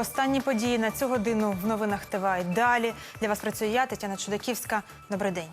останні події на цю годину в новинах ТВА і далі. Для вас працює я, Тетяна Чудаківська. Добрий день.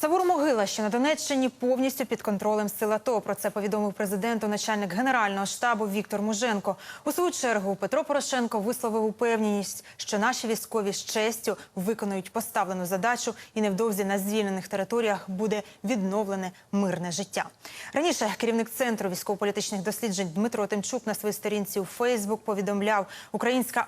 Савур Могила, що на Донеччині повністю під контролем сил АТО. Про це повідомив президенту начальник генерального штабу Віктор Муженко. У свою чергу Петро Порошенко висловив упевненість, що наші військові з честю виконують поставлену задачу, і невдовзі на звільнених територіях буде відновлене мирне життя. Раніше керівник центру військово-політичних досліджень Дмитро Тимчук на своїй сторінці у Фейсбук повідомляв, українська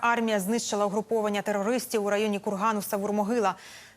армія знищила угруповання терористів у районі Кургану Савур-Могила.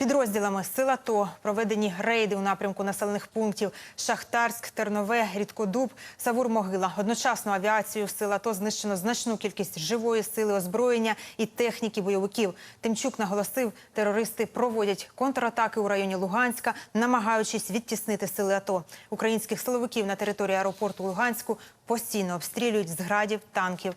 Підрозділами сил АТО проведені рейди у напрямку населених пунктів Шахтарськ, Тернове, Рідкодуб, Савур-Могила. Одночасно авіацією сил АТО знищено значну кількість живої сили озброєння і техніки бойовиків. Тимчук наголосив, терористи проводять контратаки у районі Луганська, намагаючись відтіснити сили АТО. Українських силовиків на території аеропорту Луганську постійно обстрілюють з градів, танків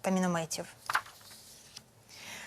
та мінометів.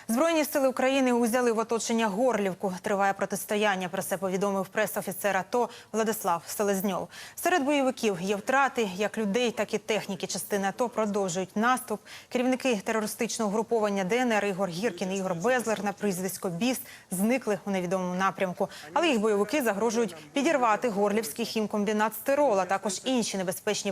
Збройні сили України узяли в оточення Горлівку. Триває протистояння. Про це повідомив прес-офіцер АТО Владислав Селезньов. Серед бойовиків є втрати як людей, так і техніки. Частини АТО продовжують наступ. Керівники терористичного груповання ДНР Ігор Гіркін і Ігор Безлер на прізвисько Біс зникли у невідомому напрямку. Але їх бойовики загрожують підірвати горлівський хімкомбінат «Стирол», а також інші небезпечні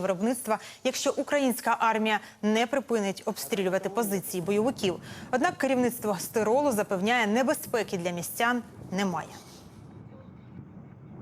виробництва, якщо українська армія не припинить обстрілювати позиції бойовиків. Однак керівництво «Стиролу» запевняє, небезпеки для містян немає.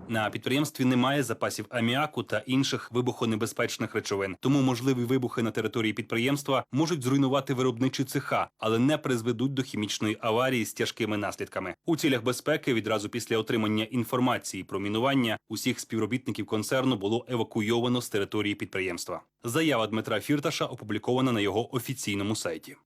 На підприємстві немає запасів аміаку та інших вибухонебезпечних речовин. Тому можливі вибухи на території підприємства можуть зруйнувати виробничі цеха, але не призведуть до хімічної аварії з тяжкими наслідками. У цілях безпеки відразу після отримання інформації про мінування усіх співробітників концерну було евакуйовано з території підприємства. Заява Дмитра Фірташа опублікована на його офіційному сайті.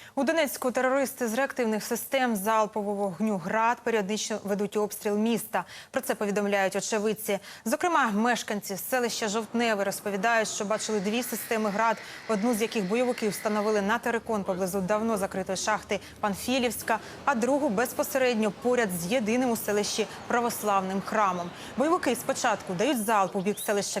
У Донецьку терористи з реактивних систем залпового вогню ГРАД періодично ведуть обстріл міста. Про це повідомляють очевидці. Зокрема, мешканці селища Жовтневе розповідають, що бачили дві системи ГРАД, одну з яких бойовики встановили на терикон поблизу давно закритої шахти Панфілівська, а другу безпосередньо поряд з єдиним у селищі православним храмом. Бойовики спочатку дають залп у бік селища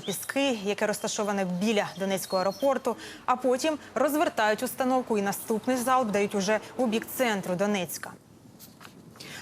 Піски, яке розташоване біля Донецького аеропорту, а потім розвертають установку і наступний залп дають уже у бік центру Донецька.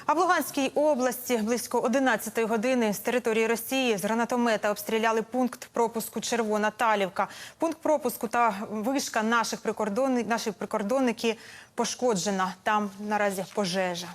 А в Луганській області близько 11-ї години з території Росії з гранатомета обстріляли пункт пропуску Червона Талівка. Пункт пропуску та вишка наших прикордонників, наші прикордонники пошкоджена. Там наразі пожежа.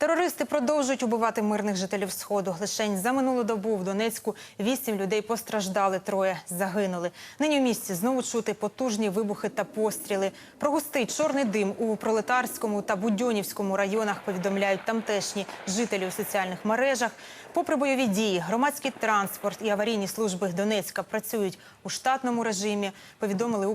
Терористи продовжують убивати мирних жителів Сходу. Лишень за минулу добу в Донецьку вісім людей постраждали, троє загинули. Нині в місті знову чути потужні вибухи та постріли. Про густий чорний дим у Пролетарському та Будьонівському районах повідомляють тамтешні жителі у соціальних мережах. Попри бойові дії, громадський транспорт і аварійні служби Донецька працюють у штатному режимі. Повідомили у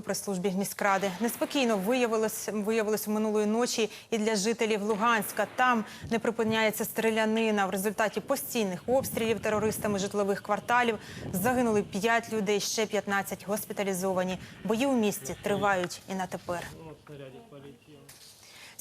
прес-службі міськради. Неспокійно виявилось виявилось минулої ночі і для жителів Луганська. Там не припиняється стрілянина. В результаті постійних обстрілів терористами житлових кварталів загинули 5 людей, ще 15 госпіталізовані. Бої у місті тривають і на тепер.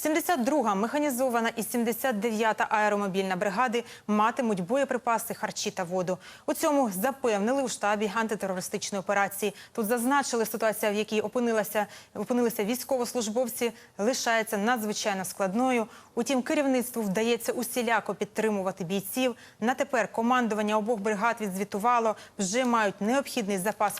72-га механізована і 79-та аеромобільна бригади матимуть боєприпаси, харчі та воду. У цьому запевнили у штабі антитерористичної операції. Тут зазначили, ситуація, в якій опинилася, опинилися військовослужбовці, лишається надзвичайно складною. Утім, керівництву вдається усіляко підтримувати бійців. На тепер командування обох бригад відзвітувало, вже мають необхідний запас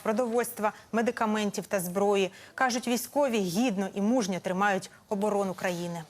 продовольства, медикаментів та зброї. кажуть, військові гідно і мужньо тримають оборону країни. України.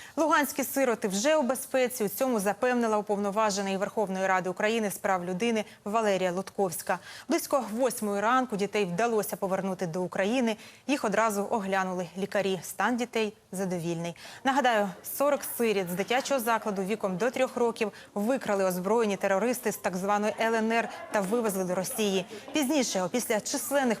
Луганські сироти вже у безпеці. У цьому запевнила уповноважений Верховної Ради України з прав людини Валерія Лутковська. Близько восьмої ранку дітей вдалося повернути до України. Їх одразу оглянули лікарі. Стан дітей задовільний. Нагадаю, 40 сиріт з дитячого закладу віком до трьох років викрали озброєні терористи з так званої ЛНР та вивезли до Росії. Пізніше, після численних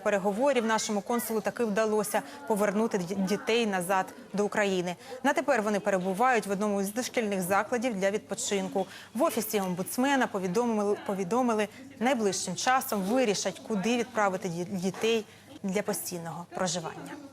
переговорів, нашому консулу таки вдалося повернути дітей назад до України. На тепер вони перебувають перебувають в одному з дошкільних закладів для відпочинку. В офісі омбудсмена повідомили, повідомили найближчим часом вирішать, куди відправити дітей для постійного проживання.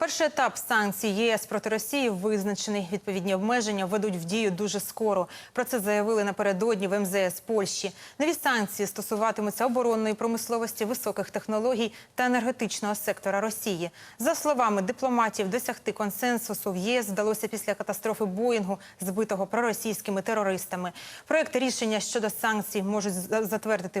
Перший етап санкцій ЄС проти Росії визначений. Відповідні обмеження введуть в дію дуже скоро. Про це заявили напередодні в МЗС Польщі. Нові санкції стосуватимуться оборонної промисловості, високих технологій та енергетичного сектора Росії. За словами дипломатів, досягти консенсусу в ЄС вдалося після катастрофи Боїнгу, збитого проросійськими терористами. Проект рішення щодо санкцій можуть затвердити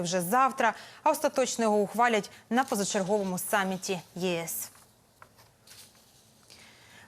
вже завтра, а остаточно його ухвалять на позачерговому саміті ЄС.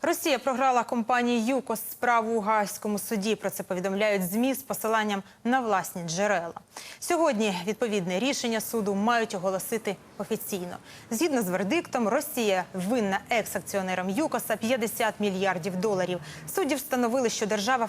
Росія програла компанії ЮКОС справу у Гаазькому суді. Про це повідомляють ЗМІ з посиланням на власні джерела. Сьогодні відповідне рішення суду мають оголосити офіційно. Згідно з вердиктом, Росія винна екс-акціонерам ЮКОСа 50 мільярдів доларів. Судді встановили, що держава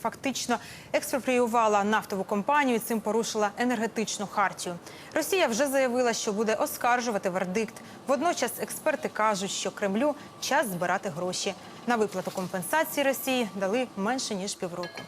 фактично експропріювала нафтову компанію. і Цим порушила енергетичну хартію. Росія вже заявила, що буде оскаржувати вердикт. Водночас експерти кажуть, що Кремлю час збирати гроші. На виплату компенсації Росії дали менше ніж півроку.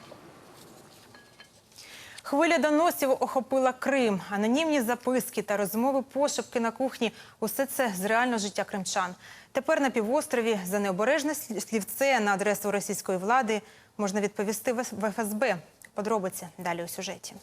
Хвиля доносів охопила Крим. Анонімні записки та розмови пошепки на кухні – усе це з реального життя кримчан. Тепер на півострові за необережне слівце на адресу російської влади можна відповісти в ФСБ. Подробиці далі у сюжеті.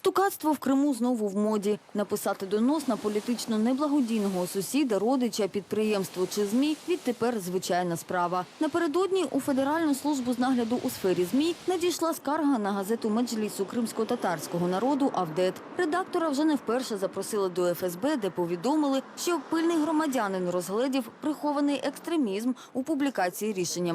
Стукацтво в Криму знову в моді. Написати донос на політично неблагодійного сусіда, родича, підприємство чи ЗМІ – відтепер звичайна справа. Напередодні у Федеральну службу з нагляду у сфері ЗМІ надійшла скарга на газету Меджлісу кримсько-татарського народу «Авдет». Редактора вже не вперше запросили до ФСБ, де повідомили, що пильний громадянин розгледів прихований екстремізм у публікації рішення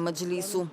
Меджлісу.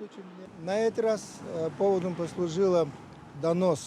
На этот раз э, поводом послужила донос, э,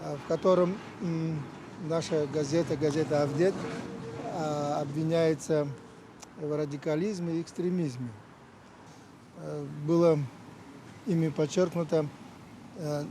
В котором наша газета, газета «Авдет», а, обвиняется в радикализме и экстремизме. Э, Было ими подчеркнуто э,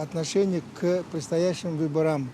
отношение к предстоящим выборам,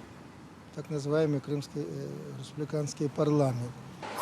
так называемый Крымский э, республиканский парламент.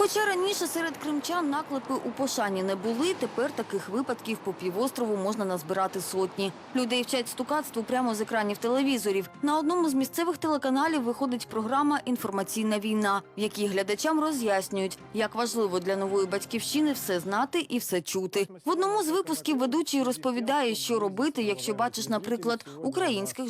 Хоча раніше серед кримчан наклепи у пошані не були, тепер таких випадків по півострову можна назбирати сотні. Людей вчать стукацтву прямо з екранів телевізорів. На одному з місцевих телеканалів виходить програма Інформаційна війна, в якій глядачам роз'яснюють, як важливо для нової батьківщини все знати і все чути. В одному з випусків ведучий розповідає, що робити, якщо бачиш, наприклад, українських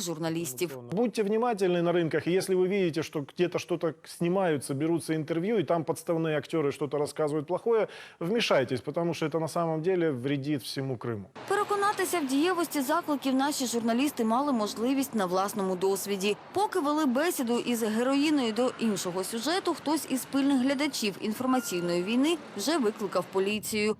журналістів. Будьте внимательны на рынках. И если вы видите, что где-то что-то снимаются, берутся интервью, и там подставные актеры что-то рассказывают плохое, вмешайтесь, потому что это на самом деле вредит всему Крыму. Переконатися в дієвості закликів наші журналісти мали можливість на власному досвіді. Поки вели бесіду із героїною до іншого сюжету, хтось із пильних глядачів інформаційної війни вже викликав поліцію.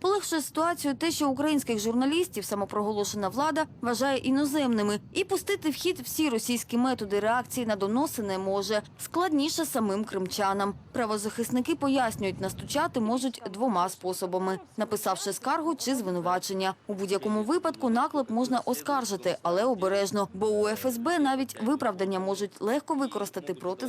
Полегшує ситуацію те, що українських журналістів самопроголошена влада вважає іноземними, і пустити в хід всі російські методи реакції на доноси не може. Складніше самим кримчанам. Правозахисники пояснюють, настучати можуть двома способами: написавши скаргу чи звинувачення. У будь-якому випадку наклеп можна оскаржити, але обережно, бо у ФСБ навіть виправдання можуть легко використати проти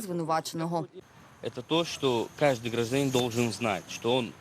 звинуваченого. это то, что каждый гражданин должен знать, что он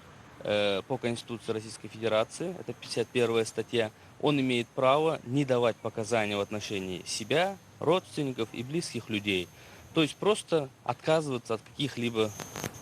э, по Конституции Российской Федерации, это 51 статья, он имеет право не давать показания в отношении себя, родственников и близких людей. То есть просто отказываться от каких-либо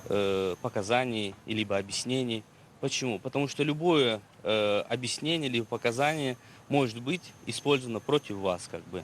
э, показаний и либо объяснений. Почему? Потому что любое э, объяснение либо показание может быть использовано против вас как бы.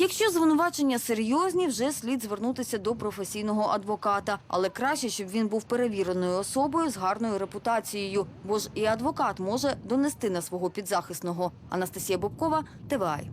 Якщо звинувачення серйозні, вже слід звернутися до професійного адвоката. Але краще, щоб він був перевіреною особою з гарною репутацією, бо ж і адвокат може донести на свого підзахисного. Анастасія Бобкова, ТВАЙ.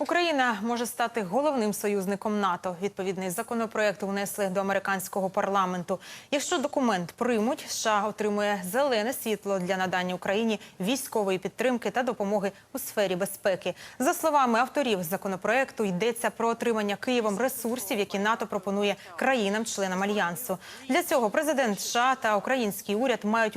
Україна може стати головним союзником НАТО. Відповідний законопроект внесли до американського парламенту. Якщо документ приймуть, США отримує зелене світло для надання Україні військової підтримки та допомоги у сфері безпеки. За словами авторів законопроекту, йдеться про отримання Києвом ресурсів, які НАТО пропонує країнам-членам альянсу. Для цього президент США та український уряд мають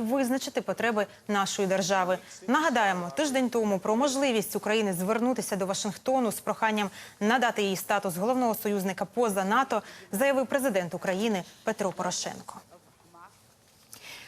визначити потреби нашої держави. Нагадаємо, тиждень тому про можливість України звернутися до Вашингтону з проханням надати їй статус головного союзника поза НАТО, заявив президент України Петро Порошенко.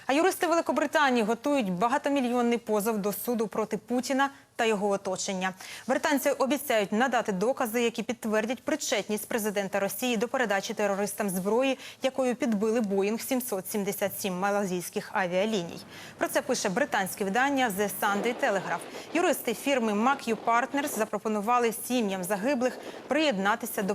А юристи Великобританії готують багатомільйонний позов до суду проти Путіна та його оточення. Британці обіцяють надати докази, які підтвердять причетність президента Росії до передачі терористам зброї, якою підбили Боїнг 777 малазійських авіаліній. Про це пише британське видання The Sunday Telegraph. Юристи фірми McHugh Partners запропонували сім'ям загиблих приєднатися до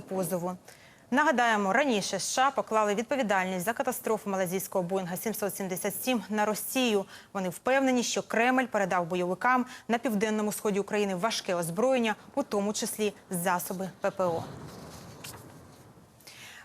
позову. Нагадаємо, раніше США поклали відповідальність за катастрофу малазійського Боїнга 777 на Росію. Вони впевнені, що Кремль передав бойовикам на південному сході України важке озброєння, у тому числі засоби ППО.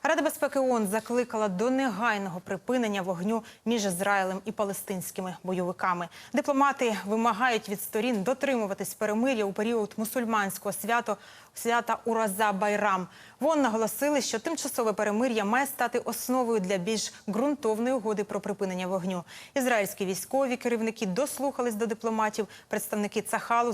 Рада безпеки ООН закликала до негайного припинення вогню між Ізраїлем і палестинськими бойовиками. Дипломати вимагають від сторін дотримуватись перемир'я у період мусульманського свято свята Ураза Байрам. Вон наголосили, що тимчасове перемир'я має стати основою для більш ґрунтовної угоди про припинення вогню. Ізраїльські військові керівники дослухались до дипломатів. Представники Цахалу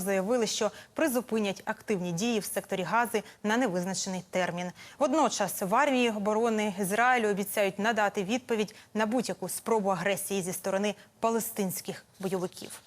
заявили, що призупинять активні дії в секторі Гази на невизначений термін. Водночас в армії оборони Ізраїлю обіцяють надати відповідь на будь-яку спробу агресії зі сторони палестинських бойовиків.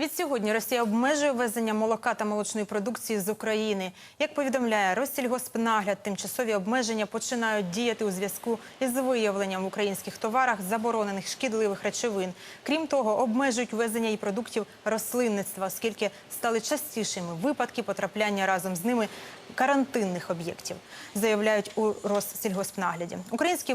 Відсьогодні Росія обмежує везення молока та молочної продукції з України. Як повідомляє Россільгоспнагляд, тимчасові обмеження починають діяти у зв'язку із виявленням в українських товарах заборонених шкідливих речовин. Крім того, обмежують везення і продуктів рослинництва, оскільки стали частішими випадки потрапляння разом з ними карантинних об'єктів, заявляють у Россільгоспнагляді. Українські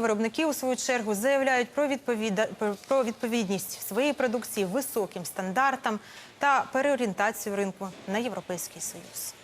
виробники у свою чергу заявляють про відповіда... про відповідність своєї продукції високим стандартам та переорієнтацію ринку на європейський союз.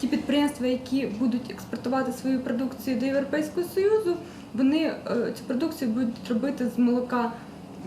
Ті підприємства, які будуть експортувати свою продукцію до Європейського Союзу, вони е, цю продукцію будуть робити з молока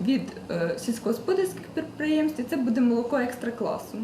від е, сільськогосподарських підприємств, і це буде молоко екстра класу.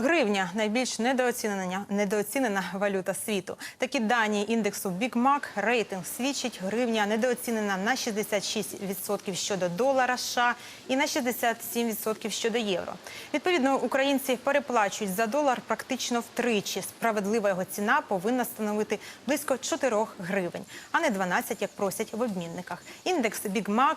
Гривня найбільш недооцінена недооцінена валюта світу. Такі дані індексу Big Mac рейтинг свідчить, гривня недооцінена на 66% щодо долара США і на 67% щодо євро. Відповідно, українці переплачують за долар практично втричі. Справедлива його ціна повинна становити близько 4 гривень, а не 12, як просять в обмінниках. Індекс Big Mac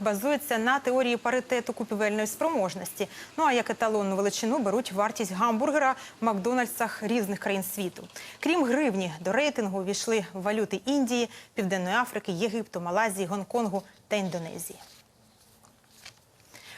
базується на теорії паритету купівельної спроможності. Ну а як еталонну величину беруть вартість гамбургера в Макдональдсах різних країн світу. Крім гривні, до рейтингу увійшли валюти Індії, Південної Африки, Єгипту, Малайзії, Гонконгу та Індонезії.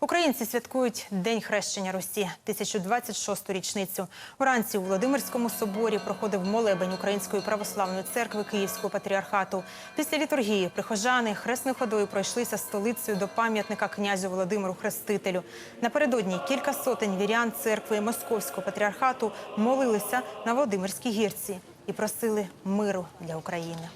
Українці святкують День хрещення Русі, 1026-ту річницю. Вранці у Володимирському соборі проходив молебень Української православної церкви Київського патріархату. Після літургії прихожани хресною ходою пройшлися столицею до пам'ятника князю Володимиру Хрестителю. Напередодні кілька сотень вірян церкви Московського патріархату молилися на Володимирській гірці і просили миру для України.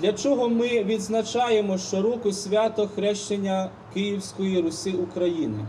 Для чого ми відзначаємо щороку свято хрещення Київської Руси України?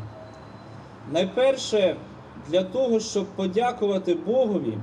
Найперше для того, щоб подякувати Богові,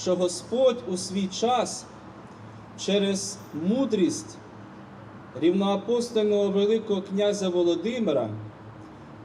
що Господь у свій час через мудрість рівноапостольного Великого князя Володимира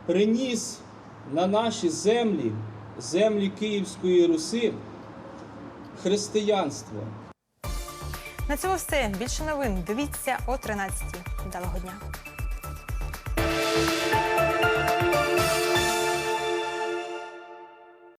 приніс на наші землі, землі Київської Руси, християнство. На цьому все. Більше новин дивіться о 13-й. Вдалого дня.